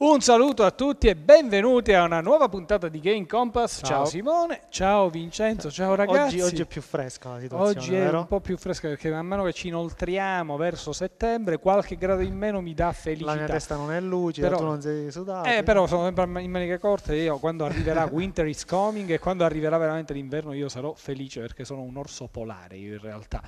Un saluto a tutti e benvenuti a una nuova puntata di Game Compass. Ciao, Ciao. Simone, ciao Vincenzo, ciao ragazzi. Oggi, oggi è più fresca la situazione, Oggi è vero? un po' più fresca perché man mano che ci inoltriamo verso settembre, qualche grado in meno mi dà felicità. La mia testa non è lucida, Però- tu non sei sudato. Eh, però sono sempre in maniche corte. Io quando arriverà Winter is coming e quando arriverà veramente l'inverno, io sarò felice perché sono un orso polare io in realtà.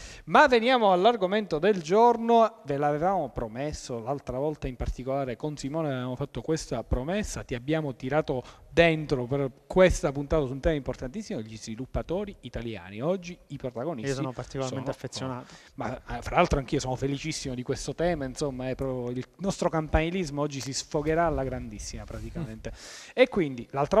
Ma veniamo all'argomento del giorno. Ve l'avevamo promesso l'altra volta, in particolare con Simone avevamo fatto questa promessa. Ti abbiamo tirato dentro per questa puntata su un tema importantissimo: gli sviluppatori italiani. Oggi i protagonisti. Io sono particolarmente sono- affezionato. ma eh, fra l'altro anch'io sono felicissimo di questo tema, insomma, il nostro campanilismo oggi si sfogherà alla grandissima praticamente. E quindi l'altra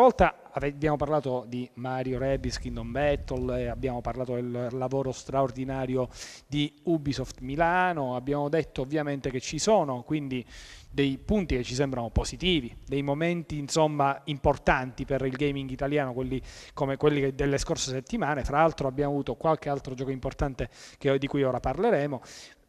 volta abbiamo parlato di Mario Rabbids Kingdom Battle, e abbiamo parlato del lavoro straordinario di Ubisoft Milano, abbiamo detto ovviamente che ci sono quindi dei punti che ci sembrano positivi, dei momenti insomma importanti per il gaming italiano, quelli come quelli delle scorse settimane. Fra l'altro abbiamo avuto qualche altro gioco importante che- di cui ora parleremo.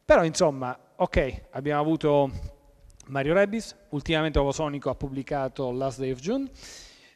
Però insomma, ok, abbiamo avuto Mario Rabbids, ultimamente Ovosonico ha pubblicato Last Day of June,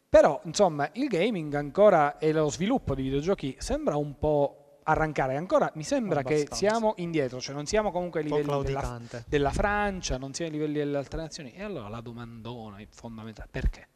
però insomma il gaming ancora e lo sviluppo di videogiochi sembra un po' arrancare, ancora mi sembra che Abbastanza. siamo indietro, cioè non siamo comunque ai livelli della, della Francia, non siamo ai livelli delle altre nazioni. E allora la domandona è fondamentale, perché?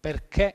Perché?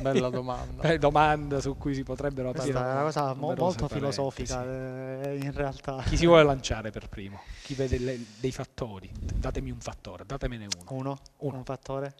Bella domanda. È domanda su cui si potrebbero aprire Questa è una cosa mo- molto filosofica eh, in realtà. Chi si vuole lanciare per primo? Chi vede le- dei fattori? Datemi un fattore, datemene uno. Uno, Uno. un fattore.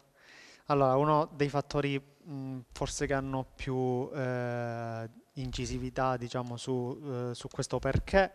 Allora, uno dei fattori mh, forse che hanno più eh, incisività, diciamo, su, eh, su questo perché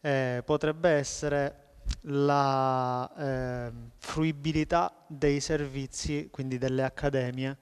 eh, potrebbe essere la ehm, fruibilità dei servizi, quindi delle accademie,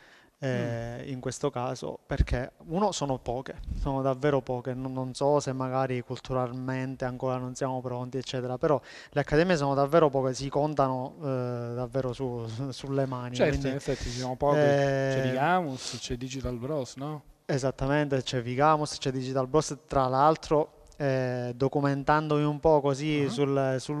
eh, in questo caso, perché uno sono poche, sono davvero poche, non, non so se magari culturalmente ancora non siamo pronti, eccetera, però le accademie sono davvero poche, si contano eh, davvero su- sulle mani. Certo, quindi, in effetti ci sono pochi. C'è eh, Vigamus, c'è Digital Bros, no? Esattamente, c'è Vigamus, c'è Digital Bros, tra l'altro eh, documentandomi un po' così Ah. sul, sul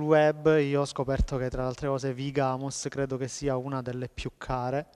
web io ho scoperto che tra le altre cose Vigamus credo che sia una delle più care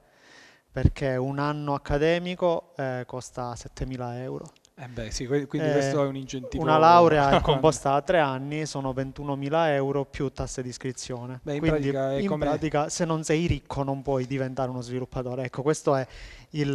perché un anno accademico eh, costa 7.000 euro. Eh beh, sì, quindi Eh, questo è un incentivo. Una laurea è composta da tre anni, sono 21.000 euro più tasse di iscrizione. Beh, in Quindi pratica in come- pratica, se non sei ricco non puoi diventare uno sviluppatore. Ecco, questa è il-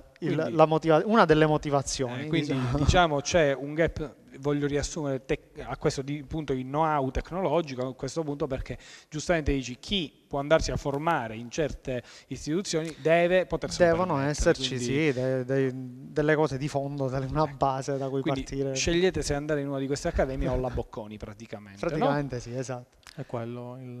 il- Quindi- la motiva- una delle motivazioni. Eh, quindi diciamo. diciamo c'è un gap, voglio riassumere a questo di- punto il know-how tecnologico a questo punto perché giustamente dici chi può andarsi a formare in certe istituzioni deve potersi Devono esserci quindi- sì, de- de- delle cose di fondo, delle- una Ecco. base da cui Quindi partire. scegliete se andare in una di queste accademie o la Bocconi praticamente. no? Praticamente sì, esatto. È quello il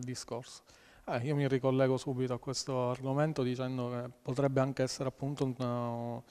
discorso. Eh, io mi ricollego subito a questo argomento dicendo che potrebbe anche essere appunto un, uh,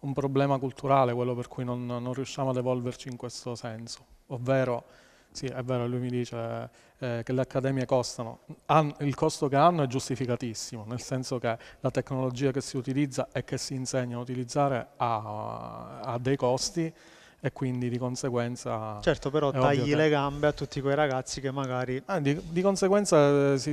un problema culturale quello per cui non, non riusciamo ad evolverci in questo senso. Ovvero, sì, è vero, lui mi dice eh, che le accademie costano. Han- il costo che hanno è giustificatissimo, nel senso che la tecnologia che si utilizza e che si insegna a utilizzare ha, ha dei costi e quindi di conseguenza... Certo, però tagli le gambe a tutti quei ragazzi che magari Ah, di, di conseguenza eh, si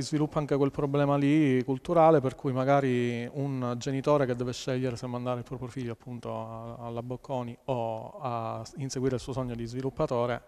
sviluppa anche quel problema lì culturale per cui magari un genitore che deve scegliere se mandare il proprio figlio appunto alla Bocconi o a inseguire il suo sogno di sviluppatore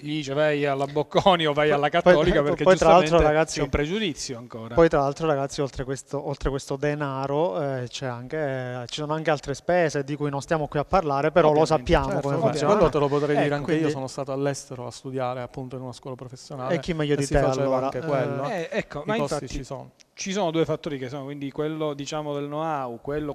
Gli dice vai alla Bocconi o vai alla Cattolica poi- perché poi tra l'altro, ragazzi, c'è un pregiudizio ancora. Poi tra l'altro ragazzi oltre questo, oltre questo denaro eh, c'è anche, eh, ci sono anche altre spese di cui non stiamo qui a parlare, però lo Ovviamente, sappiamo certo, come funziona. quello te lo potrei dire Ecco, anche quindi- io sono stato all'estero a studiare appunto in una scuola professionale E chi meglio di te allora? anche Eh, quello Eh, ecco, i ma infatti ci sono ci sono due fattori che sono quindi quello diciamo del know-how, quello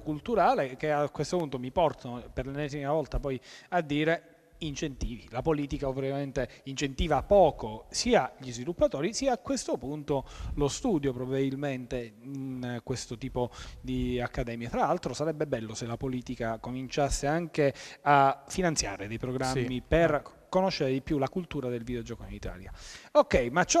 culturale, che a questo punto mi portano per l'ennesima volta poi a dire incentivi. La politica ovviamente incentiva poco sia gli sviluppatori sia a questo punto lo studio probabilmente in questo tipo di accademie. Tra l'altro sarebbe bello se la politica cominciasse anche a finanziare dei programmi Sì, per conoscere di più la cultura del videogioco in Italia. Ok, ma ciò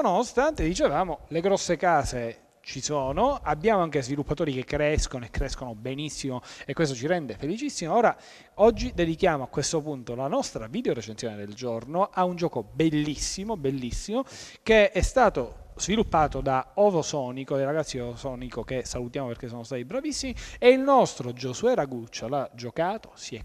nonostante, dicevamo, le grosse case ci sono, abbiamo anche sviluppatori che crescono e crescono benissimo e questo ci rende felicissimo. Ora, oggi dedichiamo a questo punto la nostra video recensione del giorno a un gioco bellissimo, bellissimo, che è stato sviluppato da Ovosonico, dei ragazzi di Ovosonico che salutiamo perché sono stati bravissimi, e il nostro Giosuè Raguccio l'ha giocato, si è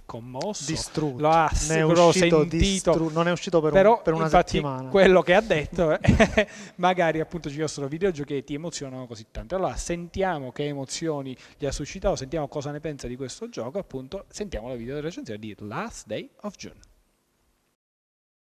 commosso, distrutto. lo ha sentito, distru- non è uscito per, un- però per una settimana. quello che ha detto è magari appunto ci fossero videogiochi che ti emozionano così tanto. Allora sentiamo che emozioni gli ha suscitato, sentiamo cosa ne pensa di questo gioco, appunto sentiamo la video recensione di Last Day of June.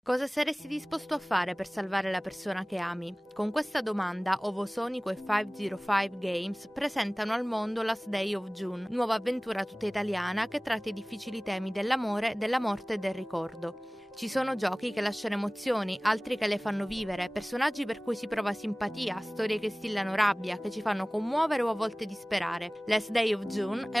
Cosa saresti disposto a fare per salvare la persona che ami? Con questa domanda Ovosonico e 505 Games presentano al mondo Last Day of June, nuova avventura tutta italiana che tratta i difficili temi dell'amore, della morte e del ricordo. Ci sono giochi che lasciano emozioni, altri che le fanno vivere, personaggi per cui si prova simpatia, storie che stillano rabbia, che ci fanno commuovere o a volte disperare. Last Day of June è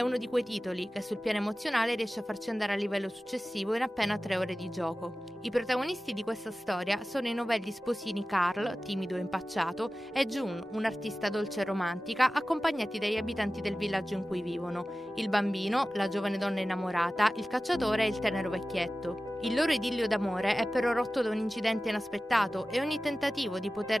uno di quei titoli che sul piano emozionale riesce a farci andare a livello successivo in appena tre ore di gioco. I protagonisti di questa storia sono i novelli sposini Carl, timido e impacciato, e June, un'artista dolce e romantica, accompagnati dagli abitanti del villaggio in cui vivono, il bambino, la giovane donna innamorata, il cacciatore e il tenero vecchietto. Il loro idillio d'amore è però rotto da un incidente inaspettato e ogni tentativo di poter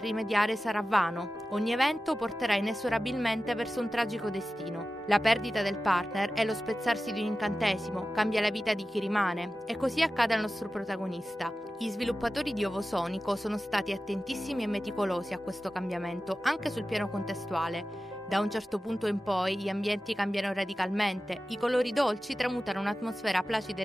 rimediare sarà vano. Ogni evento porterà inesorabilmente verso un tragico destino. La perdita del partner è lo spezzarsi di un incantesimo, cambia la vita di chi rimane, e così accade al nostro protagonista. Gli sviluppatori di Ovosonico sono stati attentissimi e meticolosi a questo cambiamento, anche sul piano contestuale. Da un certo punto in poi gli ambienti cambiano radicalmente, i colori dolci tramutano un'atmosfera placida e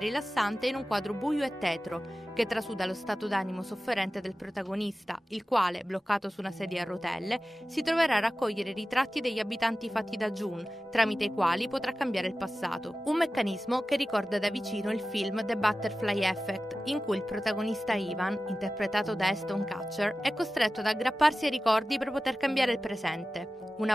rilassante in un quadro buio e tetro, che trasuda lo stato d'animo sofferente del protagonista, il quale, bloccato su una sedia a rotelle, si troverà a raccogliere ritratti degli abitanti fatti da June, tramite i quali potrà cambiare il passato. Un meccanismo che ricorda da vicino il film The Butterfly Effect, in cui il protagonista Ivan, interpretato da Aston Catcher, è costretto ad aggrapparsi ai ricordi per poter cambiare il presente. Una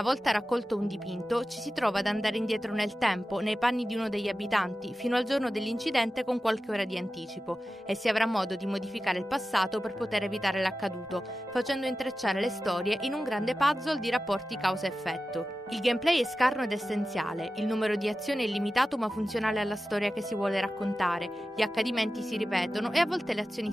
volta raccolto un dipinto, ci si trova ad andare indietro nel tempo, nei panni di uno degli abitanti, fino al giorno dell'incidente con qualche ora di anticipo, e si avrà modo di modificare il passato per poter evitare l'accaduto, facendo intrecciare le storie in un grande puzzle di rapporti causa-effetto. Il gameplay è scarno ed essenziale, il numero di azioni è limitato ma funzionale alla storia che si vuole raccontare, gli accadimenti si ripetono e a volte le azioni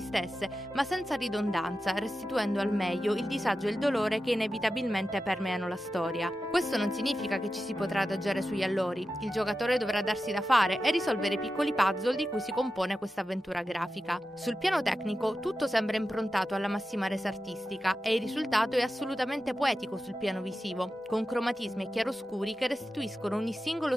stesse, ma senza ridondanza, restituendo al meglio il disagio e il dolore che inevitabilmente permeano la storia. Questo non significa che ci si potrà adagiare sugli allori, il giocatore dovrà darsi da fare e risolvere i piccoli puzzle di cui si compone questa avventura grafica. Sul piano tecnico tutto sembra improntato alla massima resa artistica e il risultato è assolutamente poetico sul piano visivo, con cromatismi e chiaroscuri che restituiscono ogni singolo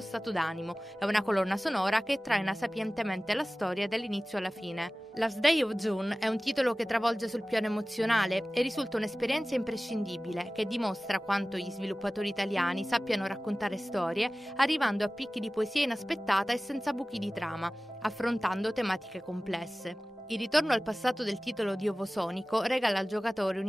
stato d'animo e una colonna sonora che traina sapientemente la storia dall'inizio alla fine. Last Day of June è un titolo che travolge sul piano emozionale e risulta un'esperienza imprescindibile che dimostra quanto gli sviluppatori italiani sappiano raccontare storie arrivando a picchi di poesia inaspettata e senza buchi di trama, affrontando tematiche complesse. Il ritorno al passato del titolo di Ovosonico regala al giocatore un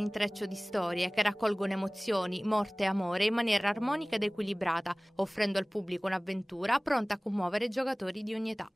intreccio di storie che raccolgono emozioni, morte e amore in maniera armonica ed equilibrata, offrendo al pubblico un'avventura pronta a commuovere giocatori di ogni età.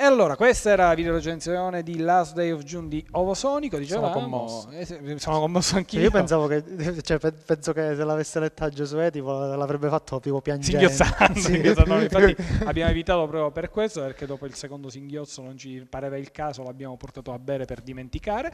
E allora, questa era la video recensione di Last Day of June di Ovosonico, dicevamo. commosso. Eh, sono commosso anch'io. Io pensavo che, cioè, pe- penso che se l'avesse letta Giosuè tipo, l'avrebbe fatto tipo piangendo. Singhiozzando, Sì. singhiozzando. Infatti abbiamo evitato proprio per questo, perché dopo il secondo singhiozzo non ci pareva il caso, l'abbiamo portato a bere per dimenticare.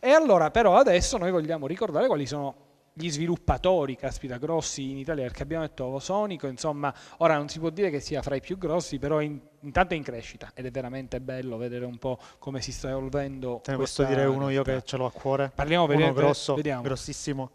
E allora, però, adesso noi vogliamo ricordare quali sono gli sviluppatori, caspita, grossi in Italia, perché abbiamo detto Ovosonico, insomma, ora non si può dire che sia fra i più grossi, però in- intanto è in crescita ed è veramente bello vedere un po' come si sta evolvendo. Te ne posso dire uno io che ce l'ho a cuore. Parliamo uno vediamo- grosso, vediamo. grossissimo.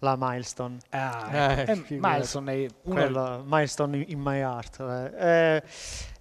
La Milestone. Ah, Eh, eh. Milestone è uno Quello, Milestone in- in my heart. eh.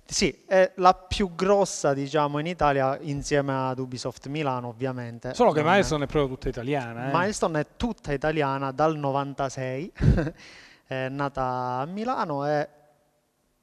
Sì, è la più grossa, diciamo, in Italia insieme ad Ubisoft Milano, ovviamente. Solo che Milestone è proprio tutta italiana. eh. Milestone è tutta italiana dal 96, è nata a Milano e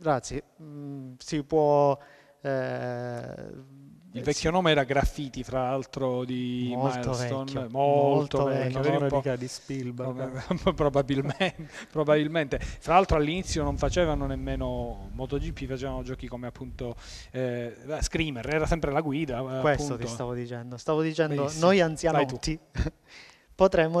ragazzi, mh, si può... eh, Il vecchio nome era Graffiti, fra l'altro, di Molto Milestone. vecchio, molto, molto vecchio. vecchio. di Spielberg. Probabilmente, probabilmente. Fra l'altro all'inizio non facevano nemmeno MotoGP, facevano giochi come appunto eh, Screamer, era sempre la guida. eh, Questo appunto. ti stavo dicendo. Stavo dicendo, Benissimo. noi anzianotti potremmo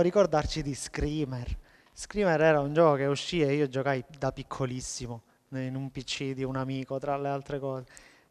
ricordarci di Screamer. Screamer era un gioco che uscì e io giocai da piccolissimo in un PC di un amico, tra le altre cose.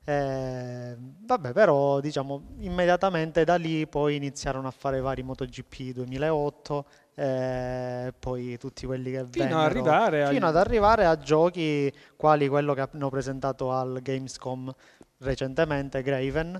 Eh, vabbè, però diciamo immediatamente da lì poi iniziarono a fare vari MotoGP 2008, eh, poi tutti quelli che Fino vennero, arrivare fino agli- ad arrivare a giochi quali quello che hanno presentato al Gamescom recentemente, Graven.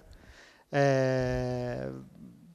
Eh,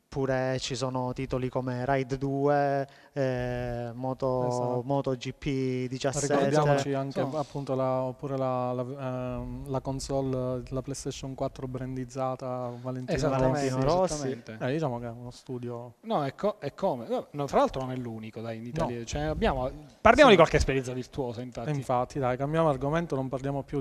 pure ci sono titoli come Ride 2, eh, Moto, Esatto. MotoGP 17. Ricordiamoci anche Insomma. appunto la, oppure la, la, ehm, la console, la PlayStation 4 brandizzata Valentino Esattamente, Valentino Rossi. esattamente. Eh, diciamo che è uno studio No, è, co- è come. no, no, fra l'altro non è l'unico, dai, in Italia. No. Cioè, abbiamo- parliamo Sì. di qualche esperienza virtuosa, infatti. Infatti, dai, cambiamo argomento, non parliamo più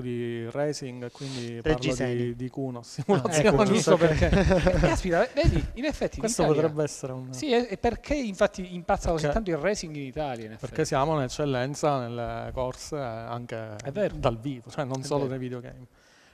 di racing, quindi parlo Reggiseni. di, di Kuno, Ecco, simulazioni. giusto perché. Eh, Caspita, vedi, in effetti in Questo Italia- potrebbe essere un... Sì, e e perché infatti impazza così Perché- tanto il racing in Italia? In? Perché siamo un'eccellenza nelle corse eh, anche dal vivo, cioè non È solo vero. nei videogame.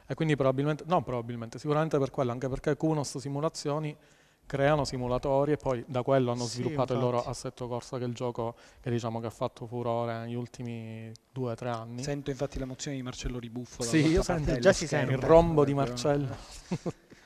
E quindi probabilmente, no probabilmente, sicuramente per quello, anche perché Kunos Simulazioni creano simulatori e poi da quello hanno Sì, sviluppato il loro assetto corsa che è il gioco che diciamo che ha fatto furore negli ultimi due o tre anni. Sento infatti l'emozione di Marcello Ribuffo. Sì, io sento già si sente. il rombo di Marcello.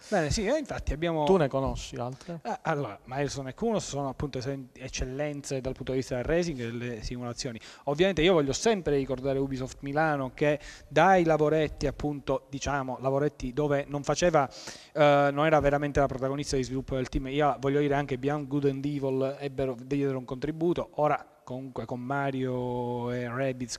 Bene, sì, eh, infatti abbiamo... Tu ne conosci altre? Ah, allora, Milestone e Kunos sono appunto eccellenze dal punto di vista del racing e delle simulazioni. Ovviamente io voglio sempre ricordare Ubisoft Milano che dai lavoretti appunto, diciamo, lavoretti dove non faceva, eh, non era veramente la protagonista di sviluppo del team, io voglio dire anche Beyond Good and Evil ebbero, diedero un contributo, ora comunque con Mario e Rabbids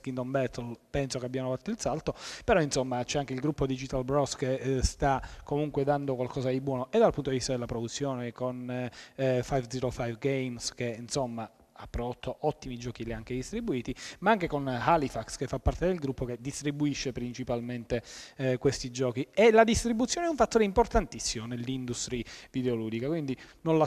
Kingdom Battle penso che abbiano fatto il salto, però insomma c'è anche il gruppo Digital Bros che eh, sta comunque dando qualcosa di buono. E dal punto di vista della produzione con eh, eh, 505 Games che insomma ha prodotto ottimi giochi li ha anche distribuiti, ma anche con Halifax che fa parte del gruppo che distribuisce principalmente eh, questi giochi e la distribuzione è un fattore importantissimo nell'industria videoludica, quindi non la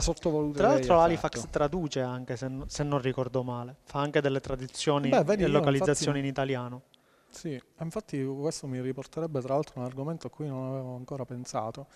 sottovaluterei Tra l'altro. Halifax traduce anche, se, se non ricordo male. Fa anche delle traduzioni Beh, e io localizzazioni infatti- in italiano. Sì, infatti questo mi riporterebbe tra l'altro un argomento a cui non avevo ancora pensato,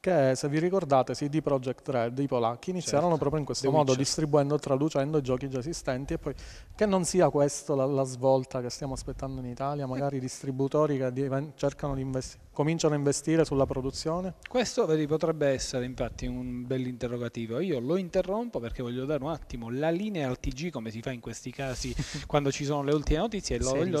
che se vi ricordate CD Projekt Red, i polacchi, iniziarono Certo, proprio in questo The modo, Witcher. distribuendo e traducendo giochi già esistenti e poi che non sia questa la, la svolta che stiamo aspettando in Italia, magari distributori che cercano di investi- cominciano a investire sulla produzione. Questo vedi, potrebbe essere infatti un bell'interrogativo. Io lo interrompo perché voglio dare un attimo la linea al TG come si fa in questi casi quando ci sono le ultime notizie e lo voglio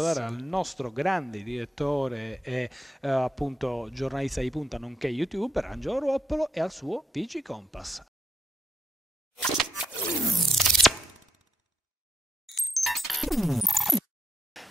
dare al nostro grande direttore e eh, appunto giornalista di punta nonché youtuber Angelo Ruoppolo e al suo VG Compass.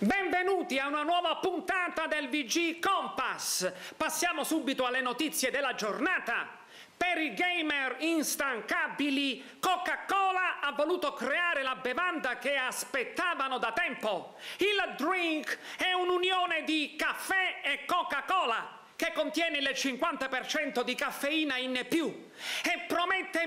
Benvenuti a una nuova puntata del VG Compass. Passiamo subito alle notizie della giornata. Per i gamer instancabili, Coca-Cola ha voluto creare la bevanda che aspettavano da tempo. Il drink è un'unione di caffè e Coca-Cola che contiene il 50% di caffeina in più e promette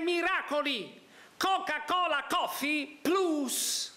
miracoli. Coca-Cola Coffee Plus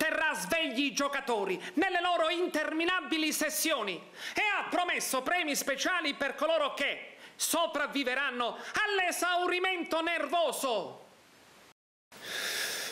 terrà svegli i giocatori nelle loro interminabili sessioni e ha promesso premi speciali per coloro che sopravviveranno all'esaurimento nervoso.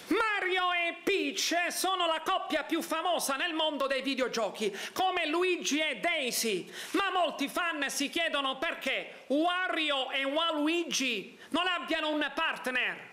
Mario e Peach sono la coppia più famosa nel mondo dei videogiochi, come Luigi e Daisy, ma molti fan si chiedono perché Wario e Waluigi non abbiano un partner.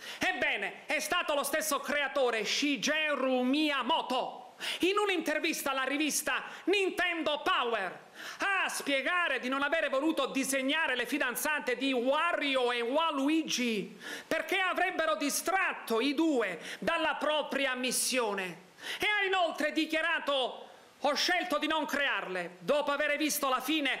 Ebbene, è stato lo stesso creatore Shigeru Miyamoto. In un'intervista alla rivista Nintendo Power a spiegare di non avere voluto disegnare le fidanzate di Wario e Waluigi perché avrebbero distratto i due dalla propria missione. E ha inoltre dichiarato ho scelto di non crearle. Dopo aver visto la fine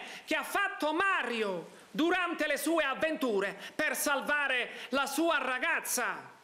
che ha fatto Mario durante le sue avventure per salvare la sua ragazza.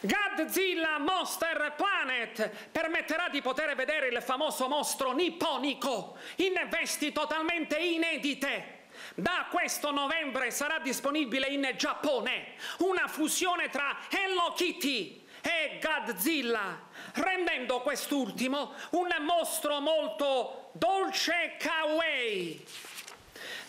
Godzilla Monster Planet permetterà di poter vedere il famoso mostro nipponico in vesti totalmente inedite. Da questo novembre sarà disponibile in Giappone una fusione tra Hello Kitty e Godzilla, rendendo quest'ultimo un mostro molto dolce kawaii.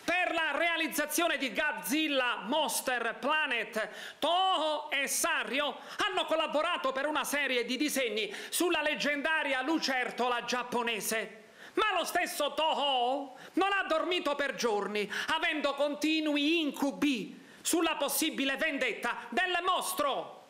Per la realizzazione di Godzilla Monster Planet, Toho e Sario hanno collaborato per una serie di disegni sulla leggendaria lucertola giapponese. Ma lo stesso Toho non ha dormito per giorni, avendo continui incubi sulla possibile vendetta del mostro.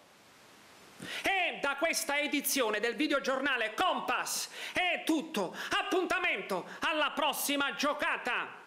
E da questa edizione del videogiornale Compass è tutto. Appuntamento alla prossima giocata.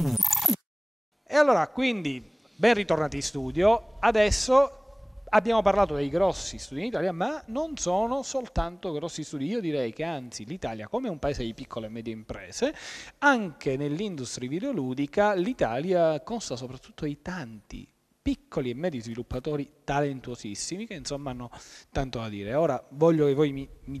E allora, quindi, ben ritornati in studio. Adesso abbiamo parlato dei grossi studi in Italia, ma non sono soltanto grossi studi. Io direi che anzi l'Italia, come un paese di piccole e medie imprese, anche nell'industria videoludica, l'Italia consta soprattutto di tanti piccoli e medi sviluppatori talentuosissimi che insomma hanno tanto da dire. Ora voglio che voi mi, mi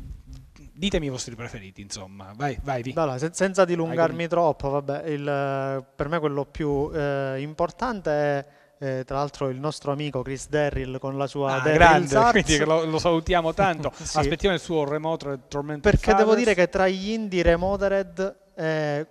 ditemi i vostri preferiti, insomma. Vai, vai, vi. Allora, se- senza dilungarmi troppo, vabbè, il, per me quello più eh, importante è eh, tra l'altro il nostro amico Chris Derrill con la sua Ah, grande, quindi lo, lo salutiamo tanto. Sì. Aspettiamo il suo remote Tormented Perché devo Fathers. dire che tra gli indie Remotered è,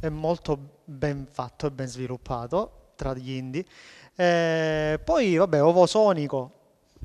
è molto ben fatto e ben sviluppato tra gli indie. Eh, poi vabbè, Ovo Sonico,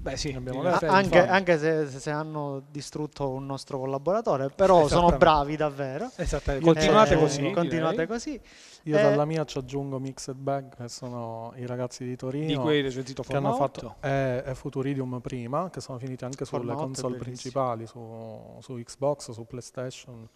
Beh sì, Abbiamo detto, anche, anche se, se hanno distrutto un nostro collaboratore, però sono bravi davvero. Esattamente. Continuate Eh, così. Continuate direi. così. Io Eh, dalla mia ci aggiungo Mixed Bag, che sono i ragazzi di Torino. Di cui hai recensito che hanno fatto 8. e, e Futuridium prima, che sono finiti anche sulle Forma 8 è console bellissimo. principali, su, su Xbox, su PlayStation,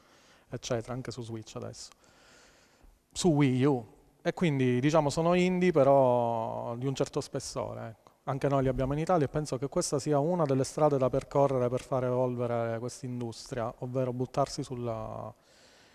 eccetera, anche su Switch adesso. Su Wii U. E quindi diciamo sono indie però di un certo spessore. ecco. Anche noi li abbiamo in Italia e penso che questa sia una delle strade da percorrere per far evolvere questa industria, ovvero buttarsi sulla,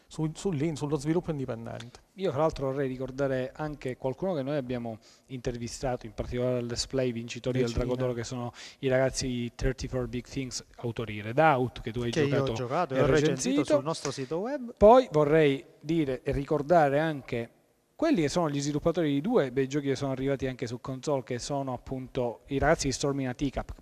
su- sull'in- sullo sviluppo indipendente. Io tra l'altro vorrei ricordare anche qualcuno che noi abbiamo intervistato, in particolare al display vincitori del Decine. Drago d'Oro, che sono i ragazzi di 34 Big Things, autori Redout, che tu hai Che io giocato ho giocato e ho recensito recensito. sul nostro sito web. Poi vorrei dire e ricordare anche quelli che sono gli sviluppatori di due bei giochi che sono arrivati anche su console, che sono appunto i ragazzi di Storming a Teacup,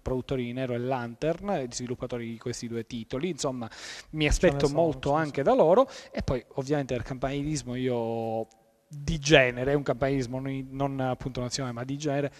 produttori di Nero e Lantern, sviluppatori di questi due titoli. Insomma, mi aspetto sono, molto anche da loro. E poi, ovviamente, del campanilismo io di genere, un campanilismo non, non appunto nazionale, ma di genere.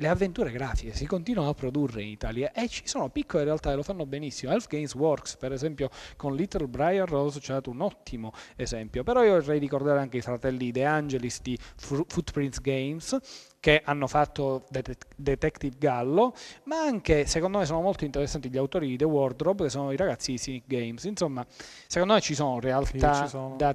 Le avventure grafiche si continuano a produrre in Italia e ci sono piccole realtà che lo fanno benissimo. Elf Games Works, per esempio, con Little Briar Rose ci ha dato un ottimo esempio. Però io vorrei ricordare anche i fratelli De Angelis di Footprints Games che hanno fatto Det- Detective Gallo, ma anche secondo me sono molto interessanti gli autori di The Wardrobe, che sono i ragazzi di Cynic Games. Insomma, secondo me ci sono realtà Sì, ci sono. da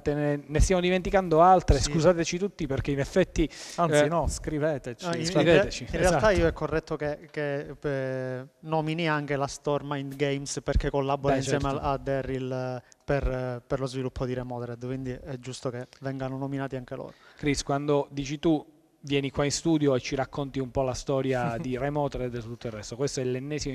tenere, ne stiamo dimenticando altre, Sì. scusateci tutti perché in effetti Anzi Eh, no, scriveteci. No, in, in scriveteci, in realtà esatto. io è corretto che, che, eh, nomini anche la Store Mind Games perché collabora Beh, insieme certo. a, a Daryl eh, per, eh, per lo sviluppo di Remotered, quindi è giusto che vengano nominati anche loro. Chris, quando dici tu vieni qua in studio e ci racconti un po' la storia di Remote e tutto il resto, questo è l'ennesimo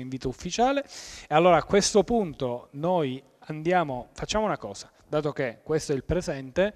invito ufficiale. E allora a questo punto noi andiamo, facciamo una cosa, dato che questo è il presente,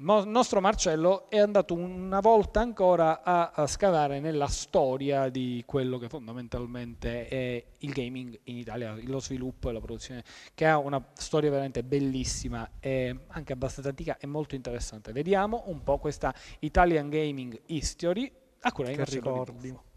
il nostro Marcello è andato una volta ancora a, a scavare nella storia di quello che fondamentalmente è il gaming in Italia, lo sviluppo e la produzione, che ha una storia veramente bellissima e anche abbastanza antica e molto interessante. Vediamo un po' questa Italian Gaming History a cura di Marcello ricordi. Ribuffo.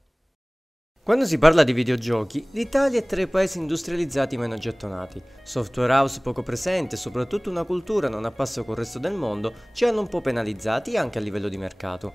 Quando si parla di videogiochi, l'Italia è tra i paesi industrializzati meno gettonati. Software house poco presenti e soprattutto una cultura non a passo col resto del mondo ci hanno un po' penalizzati anche a livello di mercato.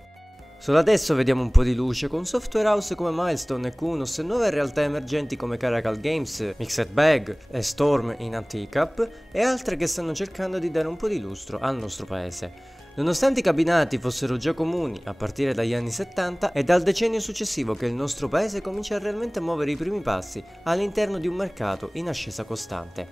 Solo adesso vediamo un po' di luce con software house come Milestone e Kunos e nuove realtà emergenti come Caracal Games, Mixed Bag e Storm in Anticup e altre che stanno cercando di dare un po' di lustro al nostro paese. Nonostante i cabinati fossero già comuni a partire dagli anni 70, è dal decennio successivo che il nostro paese comincia realmente a muovere i primi passi all'interno di un mercato in ascesa costante.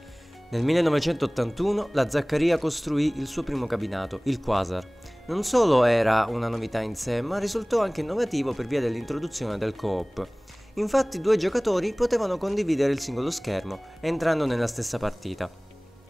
Nel 1981 la Zaccaria costruì il suo primo cabinato, il Quasar. Non solo era una novità in sé, ma risultò anche innovativo per via dell'introduzione del co-op. Infatti due giocatori potevano condividere il singolo schermo, entrando nella stessa partita.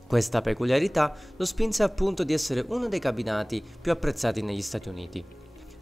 Questa peculiarità lo spinse appunto di essere uno dei cabinati più apprezzati negli Stati Uniti.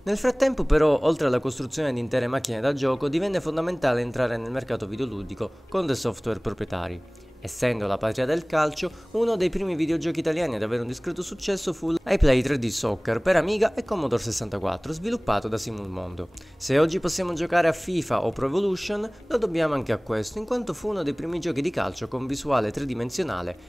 Nel frattempo però, oltre alla costruzione di intere macchine da gioco, divenne fondamentale entrare nel mercato videoludico con dei software proprietari. Essendo la patria del calcio, uno dei primi videogiochi italiani ad avere un discreto successo fu iPlay 3D Soccer per Amiga e Commodore 64, sviluppato da Simul Mondo. Se oggi possiamo giocare a FIFA o Pro Evolution, lo dobbiamo anche a questo, in quanto fu uno dei primi giochi di calcio con visuale tridimensionale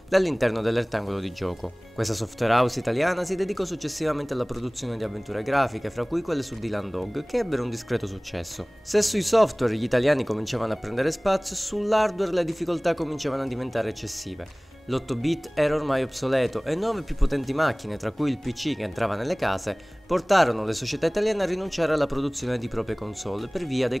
dall'interno del rettangolo di gioco. Questa software house italiana si dedicò successivamente alla produzione di avventure grafiche, fra cui quelle su Dylan Dog, che ebbero un discreto successo. Se sui software gli italiani cominciavano a prendere spazio, sull'hardware le difficoltà cominciavano a diventare eccessive. L'8 bit era ormai obsoleto e nuove più potenti macchine, tra cui il PC che entrava nelle case, portarono le società italiane a rinunciare alla produzione di proprie console per via dei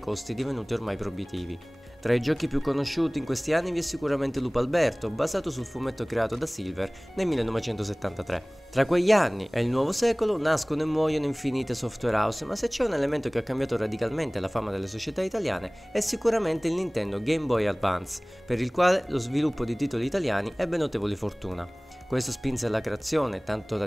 costi divenuti ormai proibitivi. Tra i giochi più conosciuti in questi anni vi è sicuramente Lupo Alberto, basato sul fumetto creato da Silver nel 1973. Tra quegli anni e il nuovo secolo nascono e muoiono infinite software house, ma se c'è un elemento che ha cambiato radicalmente la fama delle società italiane è sicuramente il Nintendo Game Boy Advance, per il quale lo sviluppo di titoli italiani ebbe notevole fortuna. Questo spinse alla creazione, tanto da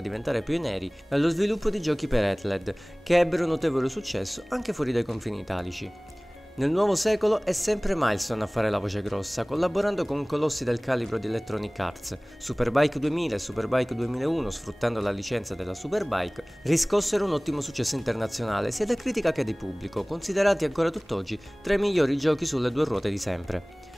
diventare pionieri, allo sviluppo di giochi per Etled, che ebbero notevole successo anche fuori dai confini italici. Nel nuovo secolo è sempre Milestone a fare la voce grossa, collaborando con colossi del calibro di Electronic Arts. Superbike 2000 e Superbike 2001, sfruttando la licenza della Superbike, riscossero un ottimo successo internazionale sia da critica che di pubblico, considerati ancora tutt'oggi tra i migliori giochi sulle due ruote di sempre.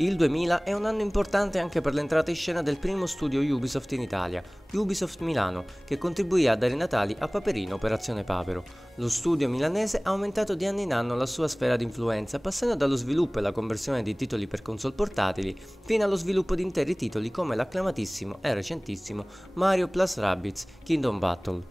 Il 2000 è un anno importante anche per l'entrata in scena del primo studio Ubisoft in Italia, Ubisoft Milano, che contribuì a dare natali a Paperino Operazione Papero. Lo studio milanese ha aumentato di anno in anno la sua sfera di influenza, passando dallo sviluppo e la conversione di titoli per console portatili, fino allo sviluppo di interi titoli come l'acclamatissimo e recentissimo Mario Plus Rabbids Kingdom Battle.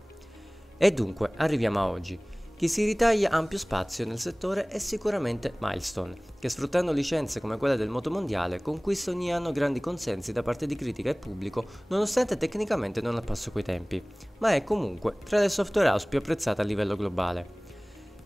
E dunque, arriviamo a oggi. Chi si ritaglia ampio spazio nel settore è sicuramente Milestone, che sfruttando licenze come quelle del motomondiale conquista ogni anno grandi consensi da parte di critica e pubblico, nonostante tecnicamente non al passo coi tempi, ma è comunque tra le software house più apprezzate a livello globale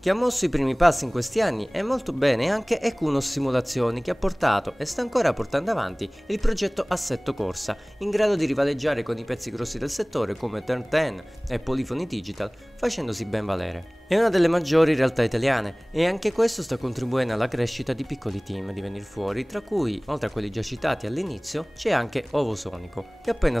che ha mosso i primi passi in questi anni e molto bene anche Ecunos Simulazioni che ha portato e sta ancora portando avanti il progetto Assetto Corsa, in grado di rivaleggiare con i pezzi grossi del settore come Turn 10 e Polifoni Digital, facendosi ben valere. È una delle maggiori realtà italiane e anche questo sta contribuendo alla crescita di piccoli team di venire fuori, tra cui, oltre a quelli già citati all'inizio, c'è anche Ovo Sonico, che ha appena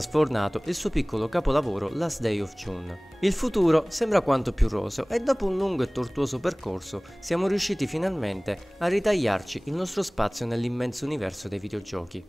sfornato il suo piccolo capolavoro Last Day of June. Il futuro sembra quanto più roseo e dopo un lungo e tortuoso percorso siamo riusciti finalmente a ritagliarci il nostro spazio nell'immenso universo dei videogiochi.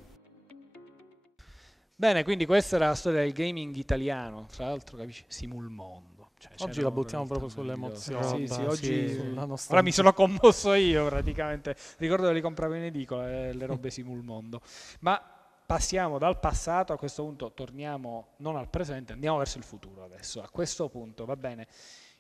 Bene, quindi questa era la storia del gaming italiano, tra l'altro capisci, simulmondo. Cioè, oggi la buttiamo proprio sulle emozioni. Sì, sì, oggi sì, ora mi sono commosso io praticamente. Ricordo che li compravo in edicola eh, le robe simulmondo. Ma passiamo dal passato, a questo punto torniamo non al presente, andiamo verso il futuro adesso. A questo punto, va bene,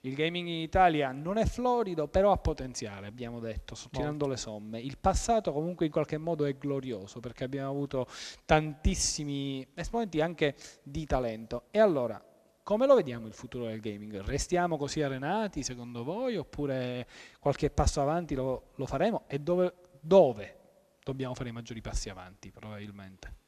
il gaming in Italia non è florido, però ha potenziale, abbiamo detto, tirando le somme. Il passato comunque in qualche modo è glorioso perché abbiamo avuto tantissimi esponenti anche di talento. E allora, come lo vediamo il futuro del gaming? Restiamo così arenati secondo voi oppure qualche passo avanti lo, lo faremo? E dove, dove dobbiamo fare i maggiori passi avanti probabilmente?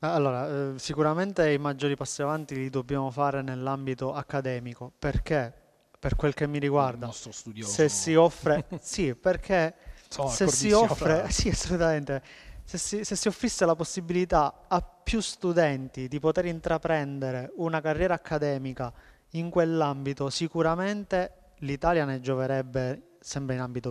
Allora, eh, sicuramente i maggiori passi avanti li dobbiamo fare nell'ambito accademico, perché per quel che mi riguarda, se si offre, sì, perché Sono se si offre, sì, assolutamente, se si, se si offrisse la possibilità a più studenti di poter intraprendere una carriera accademica in quell'ambito, sicuramente l'Italia ne gioverebbe sempre in ambito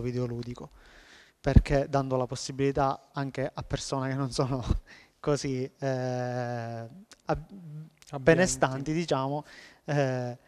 videoludico perché dando la possibilità anche a persone che non sono così eh, benestanti, diciamo, eh,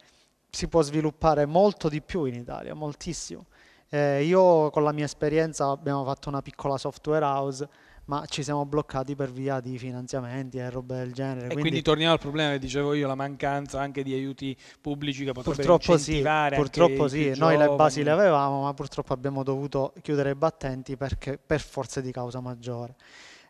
si può sviluppare molto di più in Italia, moltissimo. Eh, io con la mia esperienza abbiamo fatto una piccola software house ma ci siamo bloccati per via di finanziamenti e robe del genere. E quindi, quindi torniamo al problema che dicevo io, la mancanza anche di aiuti pubblici che potrebbero incentivare sì, Purtroppo sì, noi le basi le avevamo, ma purtroppo abbiamo dovuto chiudere i battenti perché, per forza di causa maggiore.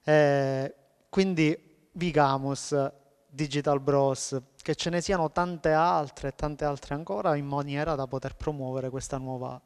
Eh, quindi Vigamus, Digital Bros, che ce ne siano tante altre e tante altre ancora in maniera da poter promuovere questa nuova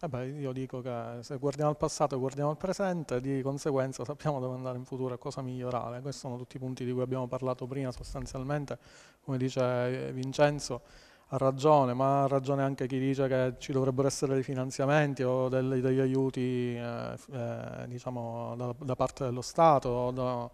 Vabbè, io dico che se guardiamo al passato e guardiamo al presente, di conseguenza sappiamo dove andare in futuro e cosa migliorare. Questi sono tutti i punti di cui abbiamo parlato prima sostanzialmente. Come dice Vincenzo, ha ragione, ma ha ragione anche chi dice che ci dovrebbero essere dei finanziamenti o delle, degli aiuti eh, eh, diciamo, da, da, parte dello Stato, da,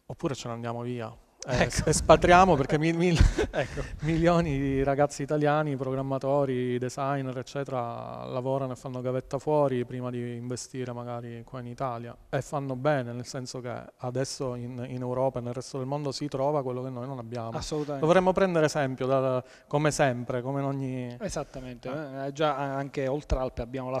oppure ce ne andiamo via eh, ecco. espatriamo perché mil, mil, ecco. milioni di ragazzi italiani, programmatori, designer, eccetera, lavorano e fanno gavetta fuori prima di investire magari qua in Italia e fanno bene, nel senso che adesso in, in Europa e nel resto del mondo si trova quello che noi non abbiamo. Assolutamente. Dovremmo prendere esempio, da, come sempre, come in ogni... Esattamente, eh. Eh, già anche oltre Alpe abbiamo la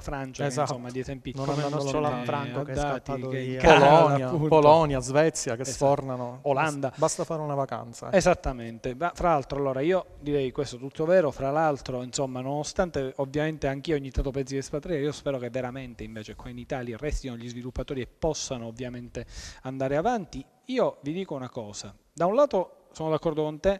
Francia, esatto. che, insomma, di esempi non come il nostro Lanfranco che è scappato via. Polonia, Polonia, Svezia che esatto. sfornano. Olanda. Basta fare una vacanza. Eh. Esattamente, ma fra l'altro allora io direi questo tutto vero, fra l'altro insomma nonostante ovviamente anch'io ogni tanto pensi di espatriare, io spero che veramente invece qua in Italia restino gli sviluppatori e possano ovviamente andare avanti. Io vi dico una cosa, da un lato sono d'accordo con te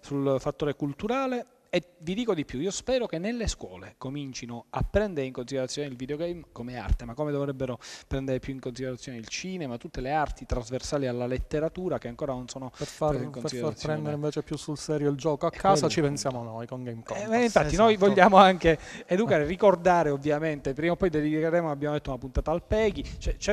sul fattore culturale, e vi dico di più, io spero che nelle scuole comincino a prendere in considerazione il videogame come arte, ma come dovrebbero prendere più in considerazione il cinema, tutte le arti trasversali alla letteratura che ancora non sono per far, in per far prendere invece più sul serio il gioco a e casa ci pensiamo noi con Game Compass. Eh, infatti esatto. noi vogliamo anche educare, ricordare ovviamente, prima o poi dedicheremo, abbiamo detto, una puntata al PEGI, c'è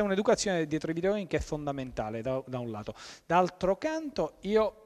un'educazione dietro i videogame che è fondamentale da, da un lato. D'altro canto io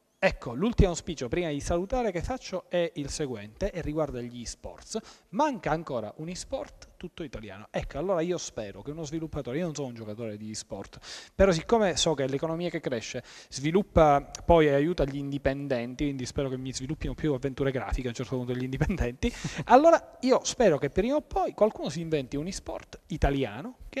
Ecco, l'ultimo auspicio prima di salutare che faccio è il seguente e riguarda gli e-sports. Manca ancora un e-sport tutto italiano. Ecco, allora io spero che uno sviluppatore, io non sono un giocatore di e-sport, però siccome so che l'economia che cresce sviluppa poi e aiuta gli indipendenti, quindi spero che mi sviluppino più avventure grafiche a un certo punto gli indipendenti, allora io spero che prima o poi qualcuno si inventi un e-sport italiano che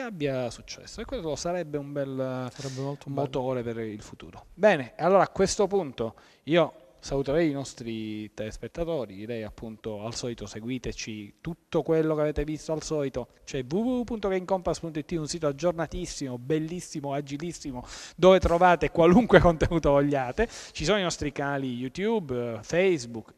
abbia successo e questo sarebbe un bel sarebbe motore bello. per il futuro. Bene, allora a questo punto io saluterei i nostri telespettatori, direi appunto al solito seguiteci tutto quello che avete visto al solito, c'è www.gamecompass.it, un sito aggiornatissimo, bellissimo, agilissimo, dove trovate qualunque contenuto vogliate, ci sono i nostri canali YouTube, Facebook,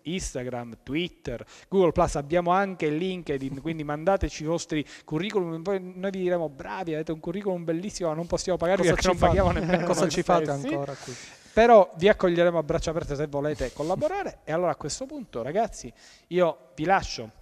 Instagram, Twitter, Google Plus, abbiamo anche LinkedIn, quindi mandateci i vostri curriculum, noi vi diremo bravi, avete un curriculum bellissimo, ma non possiamo pagarvi cosa perché non paghiamo nemmeno cosa ci fate ancora qui però vi accoglieremo a braccia aperte se volete collaborare e allora a questo punto ragazzi io vi lascio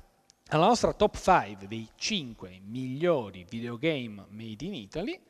alla nostra top 5 dei 5 migliori videogame made in Italy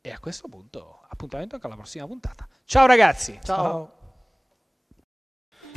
e a questo punto appuntamento anche alla prossima puntata ciao ragazzi ciao. ciao.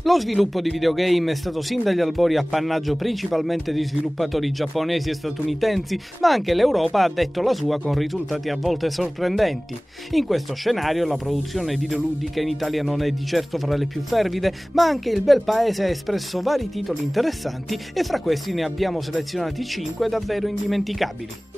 Lo sviluppo di videogame è stato sin dagli albori appannaggio principalmente di sviluppatori giapponesi e statunitensi, ma anche l'Europa ha detto la sua con risultati a volte sorprendenti. In questo scenario la produzione videoludica in Italia non è di certo fra le più fervide, ma anche il bel paese ha espresso vari titoli interessanti e fra questi ne abbiamo selezionati 5 davvero indimenticabili.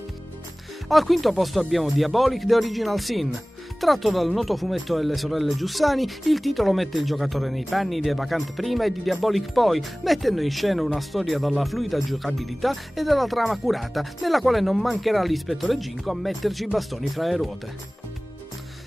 Al quinto posto abbiamo Diabolic The Original Sin, Tratto dal noto fumetto delle sorelle Giussani, il titolo mette il giocatore nei panni di Evacant prima e di Diabolic poi, mettendo in scena una storia dalla fluida giocabilità e dalla trama curata, nella quale non mancherà l'ispettore Ginko a metterci i bastoni fra le ruote.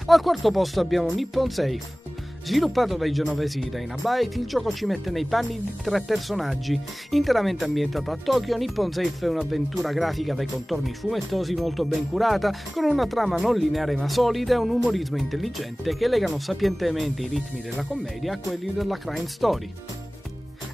Al quarto posto abbiamo Nippon Safe, Sviluppato dai genovesi Dynabyte, il gioco ci mette nei panni di tre personaggi. Interamente ambientato a Tokyo, Nippon Safe è un'avventura grafica dai contorni fumettosi molto ben curata, con una trama non lineare ma solida e un umorismo intelligente che legano sapientemente i ritmi della commedia a quelli della crime story.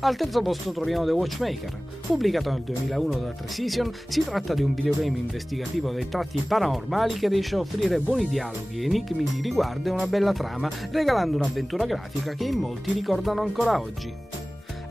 Al terzo posto troviamo The Watchmaker. Pubblicato nel 2001 da Precision, si tratta di un videogame investigativo dai tratti paranormali che riesce a offrire buoni dialoghi, enigmi di riguardo e una bella trama, regalando un'avventura grafica che in molti ricordano ancora oggi.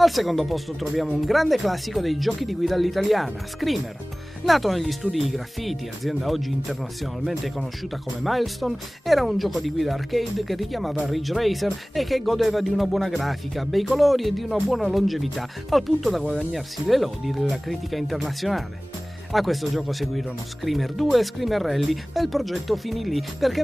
Al secondo posto troviamo un grande classico dei giochi di guida all'italiana, Screamer. Nato negli studi di Graffiti, azienda oggi internazionalmente conosciuta come Milestone, era un gioco di guida arcade che richiamava Ridge Racer e che godeva di una buona grafica, bei colori e di una buona longevità, al punto da guadagnarsi le lodi della critica internazionale. A questo gioco seguirono Screamer 2 e Screamer Rally e il progetto finì lì perché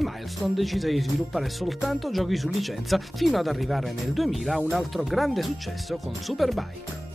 Milestone decise di sviluppare soltanto giochi su licenza fino ad arrivare nel 2000 a un altro grande successo con Superbike.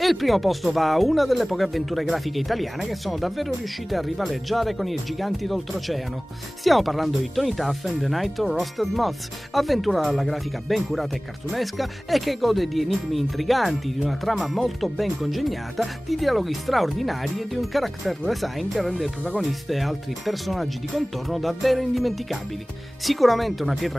E il primo posto va a una delle poche avventure grafiche italiane che sono davvero riuscite a rivaleggiare con i giganti d'oltreoceano. Stiamo parlando di Tony Tuff and the Night of Roasted Moths, avventura dalla grafica ben curata e cartunesca e che gode di enigmi intriganti, di una trama molto ben congegnata, di dialoghi straordinari e di un character design che rende il protagonista e altri personaggi di contorno davvero indimenticabili. Sicuramente una pietra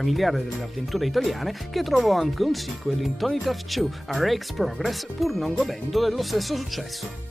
miliare delle avventure italiane che trovò anche un sequel in Tony Tuff 2 A Rake's Progress pur non godendo dello stesso successo.